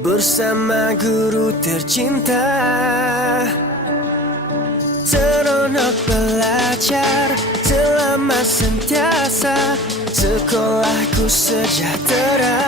bersama guru tercinta. Seronok belajar selama sentiasa sekolahku sejahtera.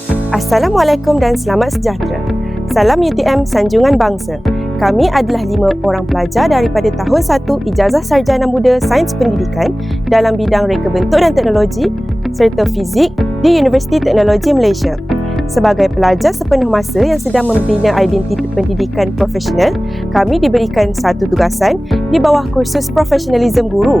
Assalamualaikum dan selamat sejahtera. Salam UTM Sanjungan Bangsa. Kami adalah lima orang pelajar daripada tahun 1 Ijazah Sarjana Muda Sains Pendidikan dalam bidang reka bentuk dan teknologi serta fizik di Universiti Teknologi Malaysia. Sebagai pelajar sepenuh masa yang sedang membina identiti pendidikan profesional, kami diberikan satu tugasan di bawah kursus profesionalism guru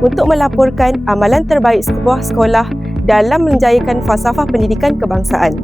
untuk melaporkan amalan terbaik sebuah sekolah dalam menjayakan falsafah pendidikan kebangsaan.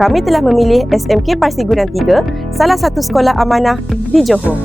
Kami telah memilih SMK Parsi Gudang 3, salah satu sekolah amanah di Johor.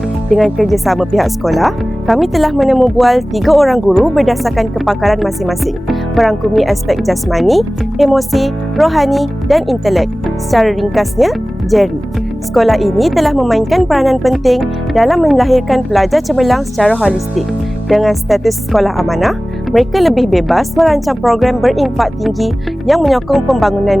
Dengan kerjasama pihak sekolah, kami telah menemu bual tiga orang guru berdasarkan kepakaran masing-masing, merangkumi aspek jasmani, emosi, rohani dan intelek. Secara ringkasnya, Jerry. Sekolah ini telah memainkan peranan penting dalam melahirkan pelajar cemerlang secara holistik. Dengan status sekolah amanah, mereka lebih bebas merancang program berimpak tinggi yang menyokong pembangunan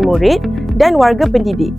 murid dan warga pendidik.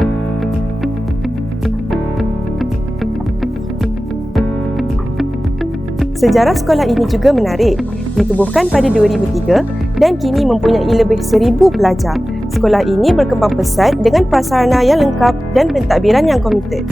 Sejarah sekolah ini juga menarik. Ditubuhkan pada 2003 dan kini mempunyai lebih seribu pelajar. Sekolah ini berkembang pesat dengan prasarana yang lengkap dan pentadbiran yang komited.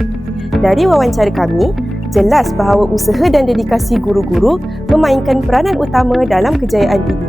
Dari wawancara kami, jelas bahawa usaha dan dedikasi guru-guru memainkan peranan utama dalam kejayaan ini.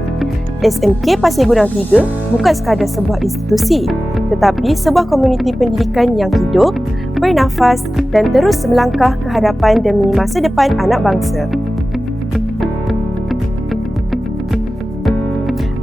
SMK Pasir Gudang 3 bukan sekadar sebuah institusi tetapi sebuah komuniti pendidikan yang hidup, bernafas dan terus melangkah ke hadapan demi masa depan anak bangsa.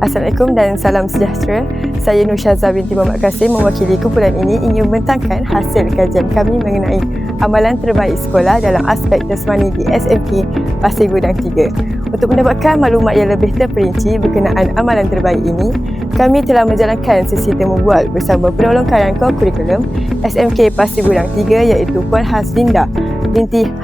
Assalamualaikum dan salam sejahtera. Saya Nur Syaza binti Muhammad Kasim mewakili kumpulan ini ingin membentangkan hasil kajian kami mengenai amalan terbaik sekolah dalam aspek jasmani di SMK Pasir Gudang 3. Untuk mendapatkan maklumat yang lebih terperinci berkenaan amalan terbaik ini, kami telah menjalankan sesi temu bual bersama penolong karang kurikulum SMK Pasir Gudang 3 iaitu Puan Haslinda binti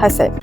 Hasan.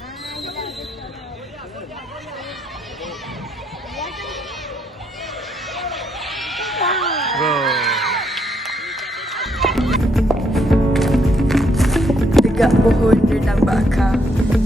Pohon renang bakar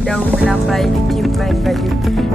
Daun melambai timpan bayu.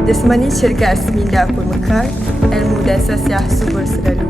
Jasmani cergas minda pun mekar. Ilmu dan sasiah subur selalu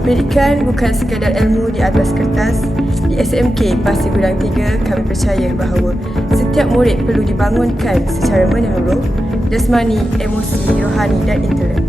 Pendidikan bukan sekadar ilmu di atas kertas. Di SMK Pasir Gudang 3 kami percaya bahawa Setiap murid perlu dibangunkan secara menyeluruh. Jasmani, emosi, rohani dan intelek.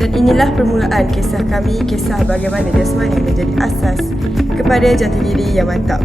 Dan inilah permulaan kisah kami, kisah bagaimana jasmani menjadi asas kepada jati diri yang mantap.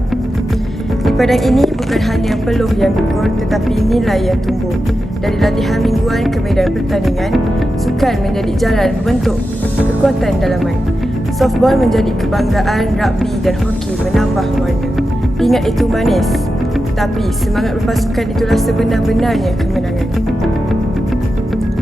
Padang ini bukan hanya peluh yang gugur tetapi nilai yang tumbuh. Dari latihan mingguan ke medan pertandingan, sukan menjadi jalan membentuk kekuatan dalaman. Softball menjadi kebanggaan, rugby dan hoki menambah warna. Ingat itu manis, tapi semangat berpasukan itulah sebenar-benarnya kemenangan.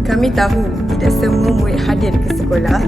Kami tahu tidak semua murid hadir ke sekolah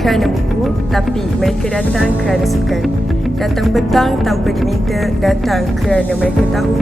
kerana buku tapi mereka datang kerana sukan. Datang petang tanpa diminta, datang kerana mereka tahu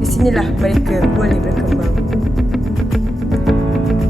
di sinilah mereka boleh berkembang.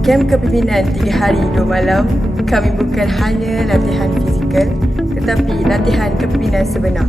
Kem kepimpinan tiga hari dua malam, kami bukan hanya latihan fizikal tetapi latihan kepimpinan sebenar.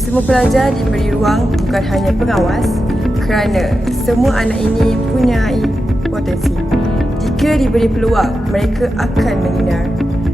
Semua pelajar diberi ruang bukan hanya pengawas kerana semua anak ini punya potensi. Jika diberi peluang, mereka akan menyinar.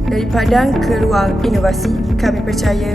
Dari padang ke ruang inovasi, kami percaya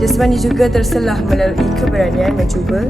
jasmani juga terselah melalui keberanian mencuba,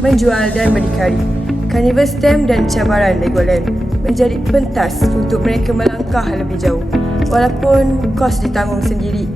menjual dan berdikari. Karnival STEM dan cabaran Legoland menjadi pentas untuk mereka melangkah lebih jauh. Walaupun kos ditanggung sendiri,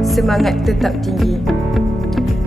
semangat tetap tinggi.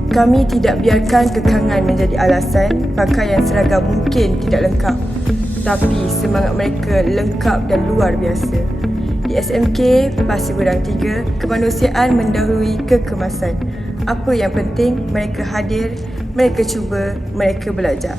Kami tidak biarkan kekangan menjadi alasan pakaian seragam mungkin tidak lengkap tapi semangat mereka lengkap dan luar biasa. Di SMK Pasir Gudang 3, kemanusiaan mendahului kekemasan. Apa yang penting, mereka hadir, mereka cuba, mereka belajar.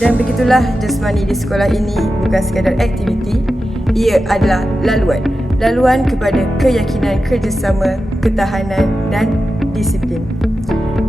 Dan begitulah jasmani di sekolah ini bukan sekadar aktiviti, ia adalah laluan. Laluan kepada keyakinan kerjasama, ketahanan dan disiplin.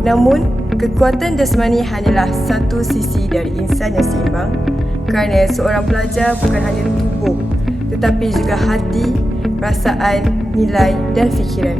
Namun, kekuatan jasmani hanyalah satu sisi dari insan yang seimbang kerana seorang pelajar bukan hanya tubuh tetapi juga hati, perasaan, nilai dan fikiran.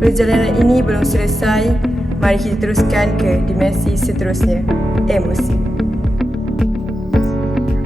Perjalanan ini belum selesai. Mari kita teruskan ke dimensi seterusnya, emosi.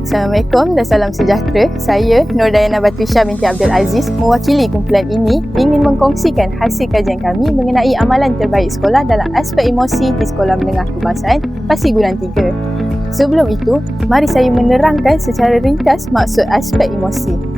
Assalamualaikum dan salam sejahtera. Saya Nur Dayana Batrisha binti Abdul Aziz mewakili kumpulan ini ingin mengkongsikan hasil kajian kami mengenai amalan terbaik sekolah dalam aspek emosi di Sekolah Menengah Kebangsaan Pasir Gunan 3. Sebelum itu, mari saya menerangkan secara ringkas maksud aspek emosi.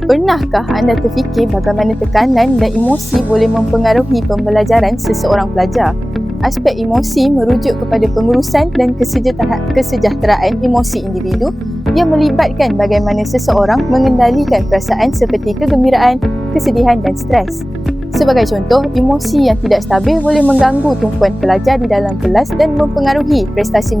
Pernahkah anda terfikir bagaimana tekanan dan emosi boleh mempengaruhi pembelajaran seseorang pelajar? Aspek emosi merujuk kepada pengurusan dan kesejahteraan emosi individu yang melibatkan bagaimana seseorang mengendalikan perasaan seperti kegembiraan, kesedihan dan stres. Sebagai contoh, emosi yang tidak stabil boleh mengganggu tumpuan pelajar di dalam kelas dan mempengaruhi prestasi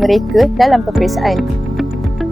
mereka dalam peperiksaan.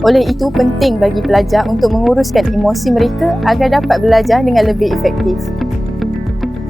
Oleh itu, penting bagi pelajar untuk menguruskan emosi mereka agar dapat belajar dengan lebih efektif.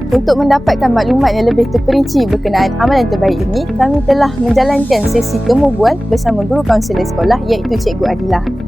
Untuk mendapatkan maklumat yang lebih terperinci berkenaan amalan terbaik ini, kami telah menjalankan sesi temu bual bersama guru kaunselor sekolah iaitu Cikgu Adilah.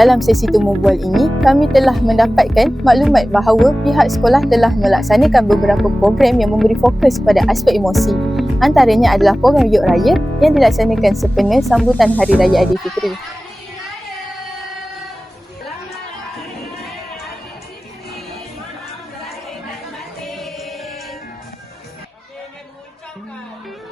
Dalam sesi temu bual ini, kami telah mendapatkan maklumat bahawa pihak sekolah telah melaksanakan beberapa program yang memberi fokus pada aspek emosi. Antaranya adalah program Yuk Raya yang dilaksanakan sempena sambutan Hari Raya Aidilfitri.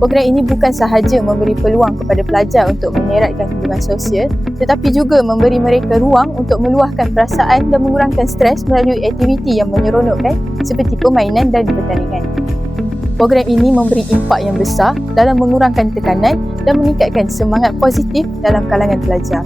Program ini bukan sahaja memberi peluang kepada pelajar untuk mengeratkan hubungan sosial tetapi juga memberi mereka ruang untuk meluahkan perasaan dan mengurangkan stres melalui aktiviti yang menyeronokkan seperti permainan dan pertandingan. Program ini memberi impak yang besar dalam mengurangkan tekanan dan meningkatkan semangat positif dalam kalangan pelajar.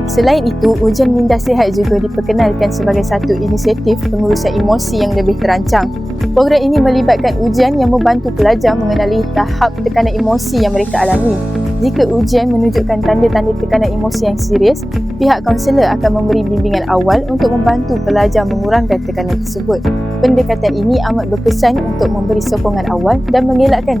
Selain itu, ujian minda sihat juga diperkenalkan sebagai satu inisiatif pengurusan emosi yang lebih terancang Program ini melibatkan ujian yang membantu pelajar mengenali tahap tekanan emosi yang mereka alami. Jika ujian menunjukkan tanda-tanda tekanan emosi yang serius, pihak kaunselor akan memberi bimbingan awal untuk membantu pelajar mengurangkan tekanan tersebut. Pendekatan ini amat berkesan untuk memberi sokongan awal dan mengelakkan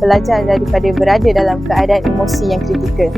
pelajar daripada berada dalam keadaan emosi yang kritikal.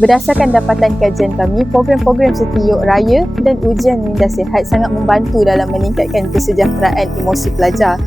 Berdasarkan dapatan kajian kami, program-program seperti Yok Raya dan ujian minda sihat sangat membantu dalam meningkatkan kesejahteraan emosi pelajar.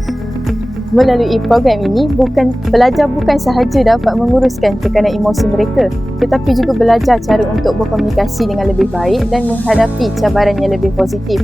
Melalui program ini, bukan pelajar bukan sahaja dapat menguruskan tekanan emosi mereka, tetapi juga belajar cara untuk berkomunikasi dengan lebih baik dan menghadapi cabaran yang lebih positif.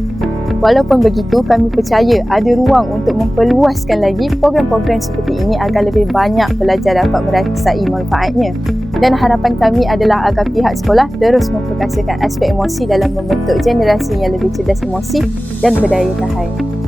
Walaupun begitu, kami percaya ada ruang untuk memperluaskan lagi program-program seperti ini agar lebih banyak pelajar dapat merasai manfaatnya dan harapan kami adalah agar pihak sekolah terus memperkasakan aspek emosi dalam membentuk generasi yang lebih cerdas emosi dan berdaya tahan.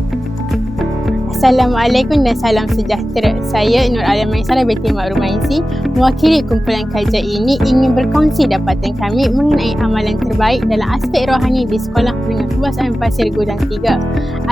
Assalamualaikum dan salam sejahtera. Saya Nur Alia Maisara binti Mak Rumaisi mewakili kumpulan kajian ini ingin berkongsi dapatan kami mengenai amalan terbaik dalam aspek rohani di Sekolah Menengah Kebangsaan Pasir Gudang 3.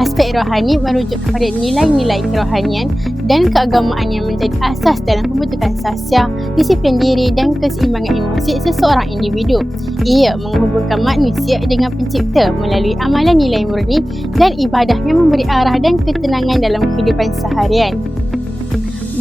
Aspek rohani merujuk kepada nilai-nilai kerohanian dan keagamaan yang menjadi asas dalam pembentukan sasya, disiplin diri dan keseimbangan emosi seseorang individu. Ia menghubungkan manusia dengan pencipta melalui amalan nilai murni dan ibadah yang memberi arah dan ketenangan dalam dalam kehidupan seharian.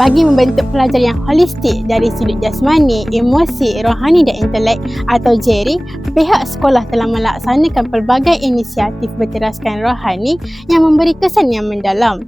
Bagi membentuk pelajar yang holistik dari sudut jasmani, emosi, rohani dan intelek atau JERI, pihak sekolah telah melaksanakan pelbagai inisiatif berteraskan rohani yang memberi kesan yang mendalam.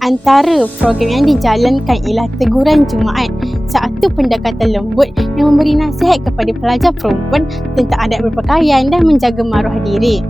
Antara program yang dijalankan ialah teguran Jumaat, satu pendekatan lembut yang memberi nasihat kepada pelajar perempuan tentang adat berpakaian dan menjaga maruah diri.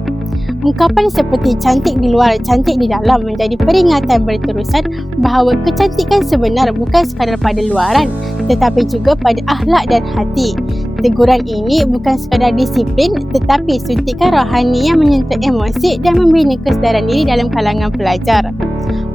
Ungkapan seperti cantik di luar, cantik di dalam menjadi peringatan berterusan bahawa kecantikan sebenar bukan sekadar pada luaran tetapi juga pada akhlak dan hati. Teguran ini bukan sekadar disiplin tetapi suntikan rohani yang menyentuh emosi dan membina kesedaran diri dalam kalangan pelajar.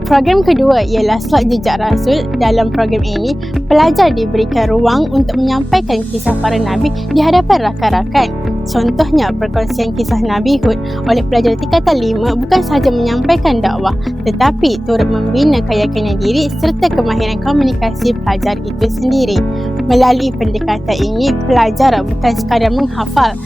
Program kedua ialah slot jejak rasul. Dalam program ini, pelajar diberikan ruang untuk menyampaikan kisah para nabi di hadapan rakan-rakan. Contohnya, perkongsian kisah Nabi Hud oleh pelajar tingkatan 5 bukan sahaja menyampaikan dakwah tetapi turut membina keyakinan diri serta kemahiran komunikasi pelajar itu sendiri. Melalui pendekatan ini, pelajar bukan sekadar menghafal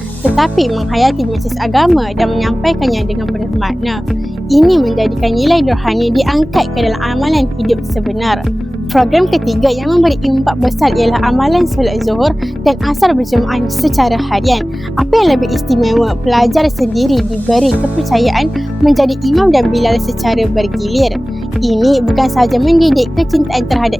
tetapi menghayati mesej agama dan menyampaikannya dengan penuh makna. Ini menjadikan nilai rohani diangkat ke dalam amalan hidup sebenar. Program ketiga yang memberi impak besar ialah amalan solat zuhur dan asar berjemaah secara harian. Apa yang lebih istimewa, pelajar sendiri diberi kepercayaan menjadi imam dan bilal secara bergilir. Ini bukan sahaja mendidik kecintaan terhadap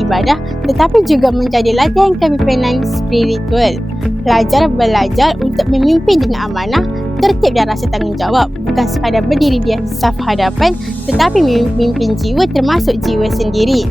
ibadah tetapi juga menjadi latihan kepimpinan spiritual. Pelajar belajar untuk memimpin dengan amanah, tertib dan rasa tanggungjawab bukan sekadar berdiri di saf hadapan tetapi memimpin jiwa termasuk jiwa sendiri.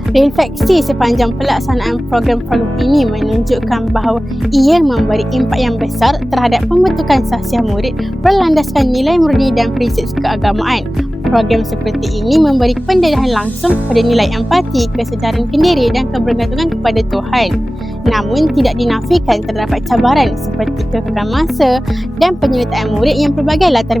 Refleksi sepanjang pelaksanaan program-program ini menunjukkan bahawa ia memberi impak yang besar terhadap pembentukan sahsiah murid berlandaskan nilai murni dan prinsip keagamaan. Program seperti ini memberi pendedahan langsung pada nilai empati, kesedaran kendiri dan kebergantungan kepada Tuhan. Namun tidak dinafikan terdapat cabaran seperti kekekalan masa dan penyertaan murid yang pelbagai latar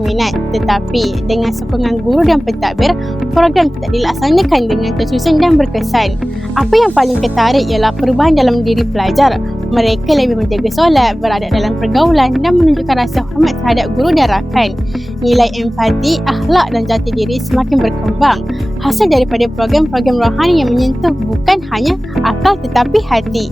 minat. Tetapi dengan sokongan guru dan pentadbir, program tidak dilaksanakan dengan tersusun dan berkesan. Apa yang paling ketarik ialah perubahan dalam diri pelajar. Mereka lebih menjaga solat, berada dalam pergaulan dan menunjukkan rasa hormat terhadap guru dan rakan. Nilai empati, akhlak dan jati diri semakin berkembang. Hasil daripada program-program rohani yang menyentuh bukan hanya akal tetapi hati.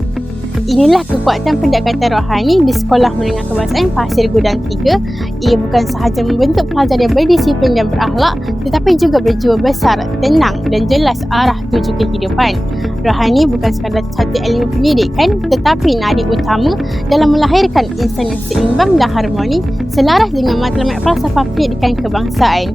Inilah kekuatan pendekatan rohani di Sekolah Menengah Kebangsaan Pasir Gudang 3. Ia bukan sahaja membentuk pelajar yang berdisiplin dan berakhlak tetapi juga berjiwa besar, tenang dan jelas arah tuju kehidupan. Rohani bukan sekadar satu ilmu pendidikan tetapi nadi utama dalam melahirkan insan yang seimbang dan harmoni selaras dengan matlamat falsafah pendidikan kebangsaan.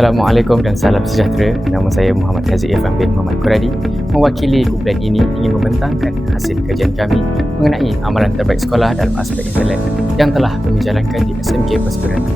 Assalamualaikum dan salam sejahtera. Nama saya Muhammad Haziq Irfan bin Muhammad Quradi. Mewakili kumpulan ini ingin membentangkan hasil kajian kami mengenai amalan terbaik sekolah dalam aspek intelek yang telah kami jalankan di SMK Perseberangan.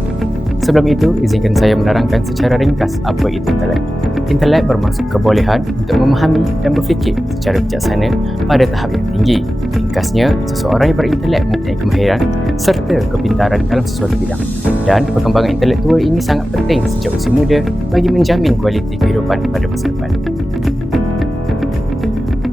Sebelum itu, izinkan saya menerangkan secara ringkas apa itu intelek. Intelek bermaksud kebolehan untuk memahami dan berfikir secara bijaksana pada tahap yang tinggi. Ringkasnya, seseorang yang berintelek mempunyai kemahiran serta kepintaran dalam sesuatu bidang. Dan perkembangan intelektual ini sangat penting sejak usia muda bagi menjamin kualiti kehidupan pada masa depan.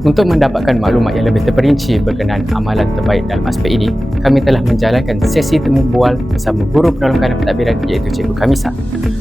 Untuk mendapatkan maklumat yang lebih terperinci berkenaan amalan terbaik dalam aspek ini, kami telah menjalankan sesi temu bual bersama guru penolong kanan pentadbiran iaitu Cikgu Kamisa.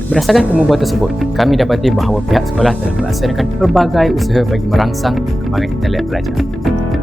Berdasarkan temu bual tersebut, kami dapati bahawa pihak sekolah telah melaksanakan pelbagai usaha bagi merangsang perkembangan intelek pelajar.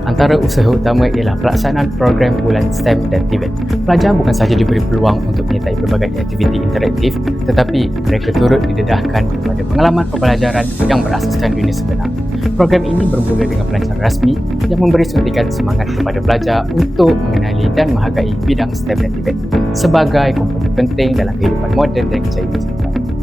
Antara usaha utama ialah pelaksanaan program bulan STEM dan TVET. Pelajar bukan sahaja diberi peluang untuk menyertai berbagai aktiviti interaktif tetapi mereka turut didedahkan kepada pengalaman pembelajaran yang berasaskan dunia sebenar. Program ini bermula dengan pelancaran rasmi yang memberi suntikan semangat kepada pelajar untuk mengenali dan menghargai bidang STEM dan TVET sebagai komponen penting dalam kehidupan moden dan kejayaan masa depan.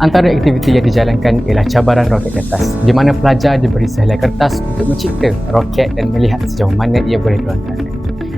Antara aktiviti yang dijalankan ialah cabaran roket kertas di mana pelajar diberi sehelai kertas untuk mencipta roket dan melihat sejauh mana ia boleh dilontarkan.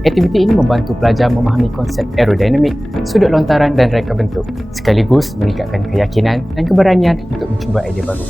Aktiviti ini membantu pelajar memahami konsep aerodinamik, sudut lontaran dan reka bentuk sekaligus meningkatkan keyakinan dan keberanian untuk mencuba idea baru.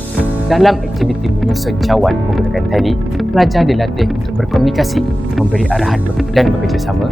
Dalam aktiviti menyusun cawan menggunakan tali, pelajar dilatih untuk berkomunikasi, memberi arahan dan bekerjasama.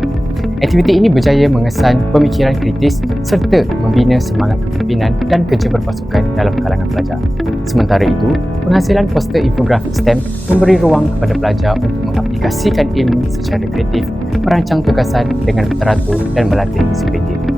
Aktiviti ini berjaya mengesan pemikiran kritis serta membina semangat kepimpinan dan kerja berpasukan dalam kalangan pelajar. Sementara itu, penghasilan poster infografik STEM memberi ruang kepada pelajar untuk mengaplikasikan ilmu secara kreatif, merancang tugasan dengan teratur dan melatih disiplin diri.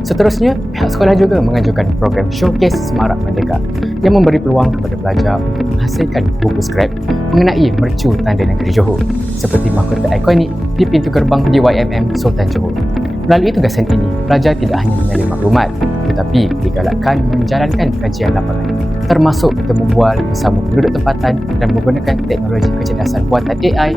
Seterusnya, pihak sekolah juga mengajukan program Showcase Semarak Merdeka yang memberi peluang kepada pelajar untuk menghasilkan buku scrap mengenai mercu tanda negeri Johor seperti mahkota ikonik di pintu gerbang di YMM Sultan Johor. Melalui tugasan ini, pelajar tidak hanya menyalin maklumat tetapi digalakkan menjalankan kajian lapangan termasuk temu bual bersama penduduk tempatan dan menggunakan teknologi kecerdasan buatan AI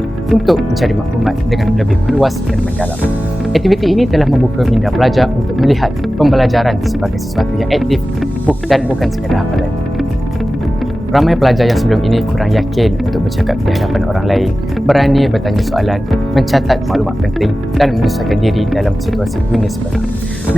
untuk mencari maklumat dengan lebih meluas dan mendalam. Aktiviti ini telah membuka minda pelajar untuk melihat pembelajaran sebagai sesuatu yang aktif dan bukan sekadar hafalan. Ramai pelajar yang sebelum ini kurang yakin untuk bercakap di hadapan orang lain, berani bertanya soalan, mencatat maklumat penting dan menyesuaikan diri dalam situasi dunia sebenar.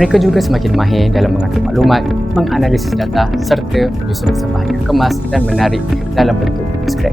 Mereka juga semakin mahir dalam mengatur maklumat, menganalisis data serta menyusun persembahan yang kemas dan menarik dalam bentuk skrip.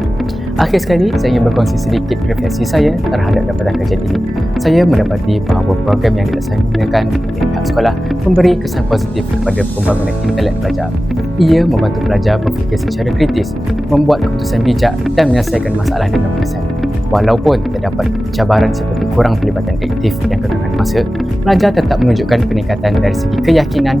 Akhir sekali, saya ingin berkongsi sedikit refleksi saya terhadap dapatan kajian ini. Saya mendapati bahawa program yang dilaksanakan oleh pihak sekolah memberi kesan positif kepada pembangunan intelek pelajar. Ia membantu pelajar berfikir secara kritis, membuat keputusan bijak dan menyelesaikan masalah dengan berkesan. Walaupun terdapat cabaran seperti kurang pelibatan aktif yang kekangan masa, pelajar tetap menunjukkan peningkatan dari segi keyakinan,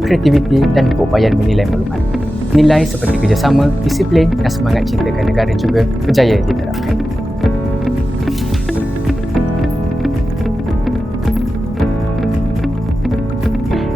kreativiti dan keupayaan menilai maklumat. Nilai seperti kerjasama, disiplin dan semangat cintakan negara juga berjaya diterapkan.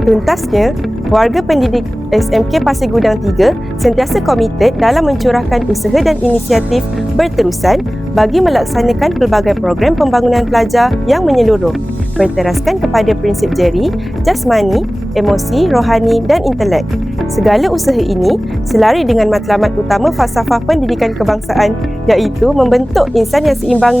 Tuntasnya, warga pendidik SMK Pasir Gudang 3 sentiasa komited dalam mencurahkan usaha dan inisiatif berterusan bagi melaksanakan pelbagai program pembangunan pelajar yang menyeluruh berteraskan kepada prinsip jeri, jasmani, emosi, rohani dan intelek. Segala usaha ini selari dengan matlamat utama falsafah pendidikan kebangsaan iaitu membentuk insan yang seimbang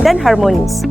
dan harmonis.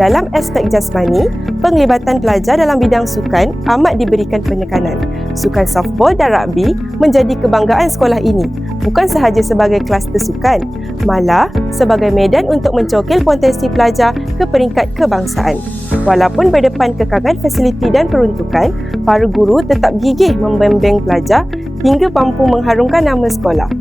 Dalam aspek jasmani, penglibatan pelajar dalam bidang sukan amat diberikan penekanan. Sukan softball dan rugby menjadi kebanggaan sekolah ini, bukan sahaja sebagai kluster sukan, malah sebagai medan untuk mencokil potensi pelajar ke peringkat kebangsaan. Walaupun berdepan kekangan fasiliti dan peruntukan, para guru tetap gigih membimbing pelajar hingga mampu mengharumkan nama sekolah.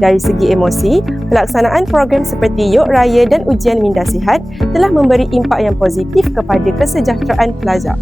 Dari segi emosi, pelaksanaan program seperti Yok Raya dan ujian minda sihat telah memberi impak yang positif kepada kesejahteraan pelajar.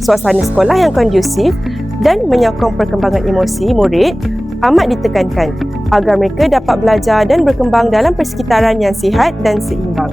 Suasana sekolah yang kondusif dan menyokong perkembangan emosi murid amat ditekankan agar mereka dapat belajar dan berkembang dalam persekitaran yang sihat dan seimbang.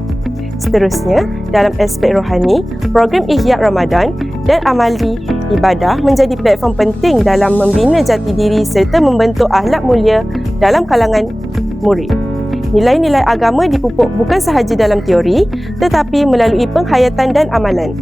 Seterusnya, dalam aspek rohani, program Ihya Ramadan dan amali ibadah menjadi platform penting dalam membina jati diri serta membentuk ahlak mulia dalam kalangan murid. Nilai-nilai agama dipupuk bukan sahaja dalam teori tetapi melalui penghayatan dan amalan.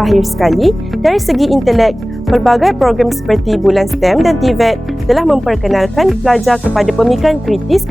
Akhir sekali, dari segi intelek, pelbagai program seperti Bulan STEM dan TVET telah memperkenalkan pelajar kepada pemikiran kritis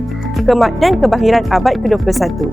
dan kebahiran abad ke-21.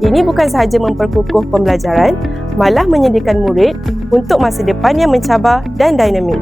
Ini bukan sahaja memperkukuh pembelajaran, malah menyediakan murid untuk masa depan yang mencabar dan dinamik.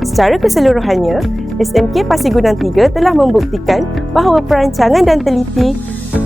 Secara keseluruhannya, SMK Pasir Gudang 3 telah membuktikan bahawa perancangan dan teliti,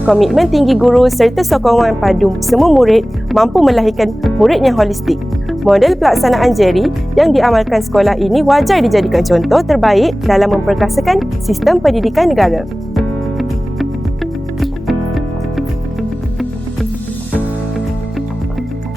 komitmen tinggi guru serta sokongan padu semua murid mampu melahirkan murid yang holistik. Model pelaksanaan Jerry yang diamalkan sekolah ini wajar dijadikan contoh terbaik dalam memperkasakan sistem pendidikan negara.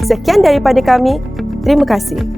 Sekian daripada kami. Terima kasih.